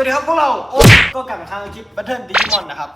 วัสดีครับพวกเราโอ้ก็กลับมาทางคลิปบัตเทิลดิจิมอนนะครับ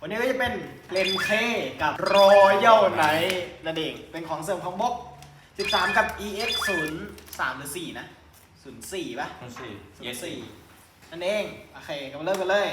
วันนี้ก็จะเป็นเลนเคกับรอยัลไนนั่นเองเป็นของเสริมของบล็อก 13 กับ EX 0 3หรือ 4 นะ 04ป่ะมันสี่ 04นั่นเอง โอเคก็มาเริ่มกันเลย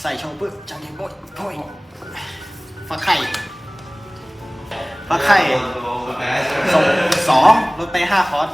ใส่โชว์ปึ๊บจังยังโบยโอยฟักไข่ฟักไข่ส่งสองลดไปห้าคอร์ส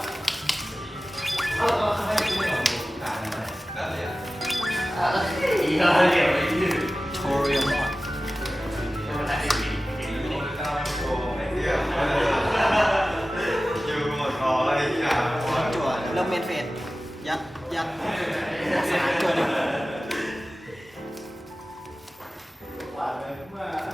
โทเรียล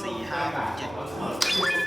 สี่ห้าหกเจ็ด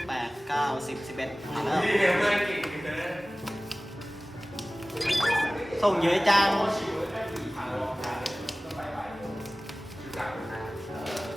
แปดเก้าสิบสิบเอ็ดมาแล้วส่งเยอะจัง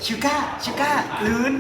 ชิก้า ชิก้า ลื่น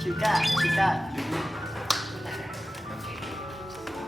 ชิก้า ชิก้า ลื่น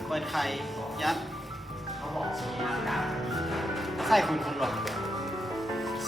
เปิดไข่ยัด ใส่คุณคุณหรอ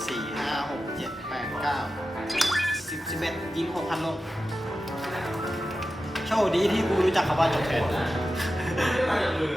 สี่ห้าหกเจ็ดแปดเก้าสิบสิบเอ็ดยิงหกพันลง โชคดีที่กูรู้จักคำว่าจบเทิร์น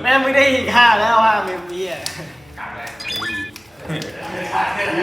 แม่งไม่ได้อีกห้าแล้วว่าเมมมี่อะดี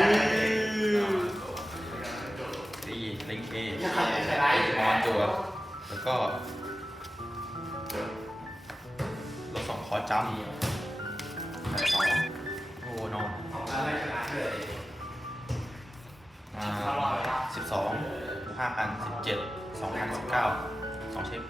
2017 2019 2เชฟ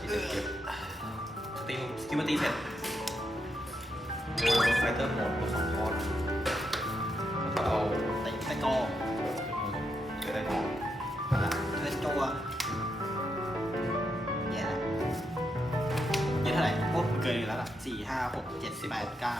ตีเสร็จเก็บตีสกิมตีเสร็จโดยไฟเตอร์หมดตัวสองคอร์แล้วก็เอาเตะตะกอเกิดอะไก่อนนะเกิดตัวเยอะเยอะเท่าไหร่ปุ๊บเกินยู่แล้วล่ะสี่ห้าหกเจ็ดสิบแปดเก้า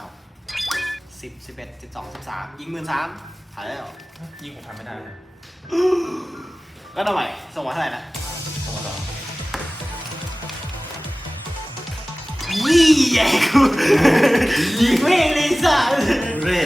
สิบสิบเอ็ดสิบสองสิบสามยิงหมื่นสามหายแล้วยิงผมทำไม่ได้ ก็ทำไมส่งมาเท่าไหร่นะสองต่อยี่แย่กูยิงไม่เลยสัสเร่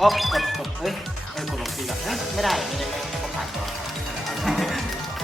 อ๋อกดกดเอ้ยเอ้ยกดลงทีก่อนเอ้ยไม่ได้มันยังไม่ไม่ครบผ่านตัว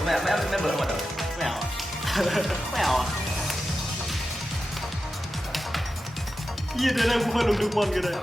ไม่ไม่ไม่เบิร์ดหมดเหรอไม่เอาอะไม่เอาอะยี่เดี๋ยวได้กูเคยลงทุกบอลกันเลย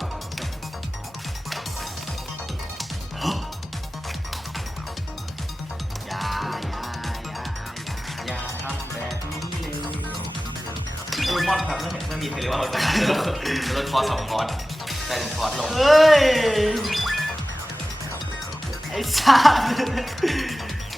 มอนครับไม่ไม่มีใครเรียกว่าเราจะลดคอร์สสองคอร์สแต่หนึ่งคอร์สลง เฮ้ย ไอ้สัส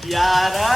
อย่านะ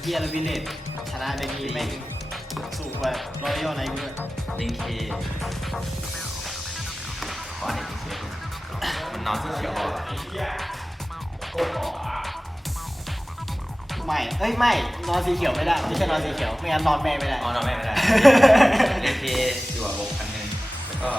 เฮียร์บิเลตชนะเด็กนี้แม่งสูงกว่ารอยัลไหนกูด้วยลิงเคขอให้ลิงเคนนอนสีเขียวอะ ไม่เอ้ยไม่นอนสีเขียวไม่ได้ไม่ใช่นอนสีเขียวไม่งั้นนอนแม่ไม่ได้อ๋อนอนไม่ได้ลิงเคอยู่อะบวกพันหนึ่งแล้วก็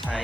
ใช้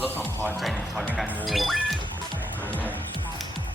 ลดสองคอร์สใจหนึ่งคอร์สในการโว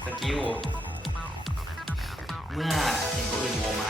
สกิลเมื่อเห็นคนอื่นโวมา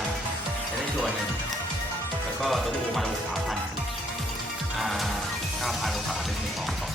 จะได้จวนหนึ่งแล้วก็ตัวที่โวมาจะบวกสามพันอ่าเก้าพันบวกสามเป็นหนึ่งสองสอง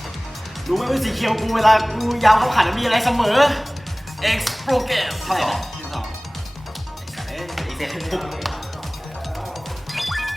สิบ รู้ไหมว่าสีเขียวกูเวลากูยาวเข้าขันมันมีอะไรเสมอ X Program เท่าไหร่นะสิบสองไอ้สัสเอ้ยอีกเสร็จปุ๊บ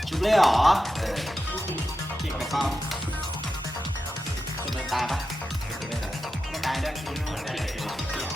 ชุบเลยเหรอ เออเก่งไปเปล่าจุดเดินตายปะไม่ได้ไม่ตายด้วยไม่ตายด้วยเหี้ย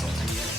ส่งอันนี้เลย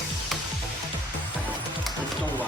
เป็นตัว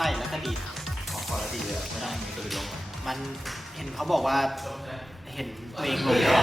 ไส้แล้วก็ดีดขอขอละทีเดียไม่ได้มีตัวอื่นลมมันเห็นเขาบอกว่าเห็นตัวเองลงท่อ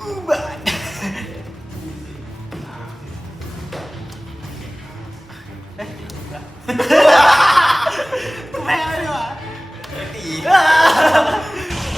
อู้บายกูแพ้ไม่ได้หว่ะตีอ่า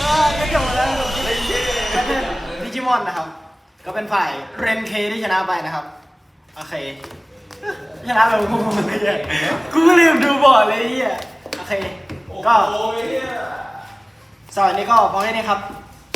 อ่าก็จบแล้วจบคลิปดิจิมอนนะครับ ก็เป็นฝ่ายเรนเคที่ชนะไปนะครับ โอเคชนะแบบงงๆเลยอะกูก็ลืมดูบอร์ดเลยไอ้เฮียโอเค ก็ สวัสดีก็พอแค่นี้ครับ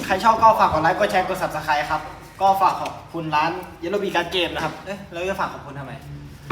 ใครชอบก็ฝากกดไลค์กดแชร์กด subscribe ครับ ก็ฝากขอบคุณร้านเยลโลบีการเกมนะครับ เอ๊ะแล้วจะฝากขอบคุณทำไม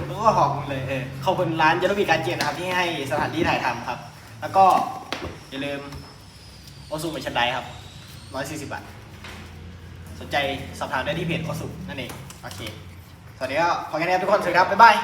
แล้วก็ขอบคุณเลยเออขอบคุณร้านเยลโลบีการเกมนะครับ ที่ให้สถานที่ถ่ายทำครับ แล้วก็อย่าลืมโอซูเหมือนชันไดครับ140บาทสนใจสอบถามได้ที่เพจโอซูนั่นเอง โอเค สวัสดีครับขอแค่นี้ครับทุกคนสวัสดีครับบ๊ายบาย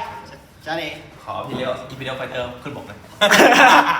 จ้าเองขอพี่เลี้ยวอีพีเดียวไฟเตอร์ขึ้นบกเลย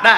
ได้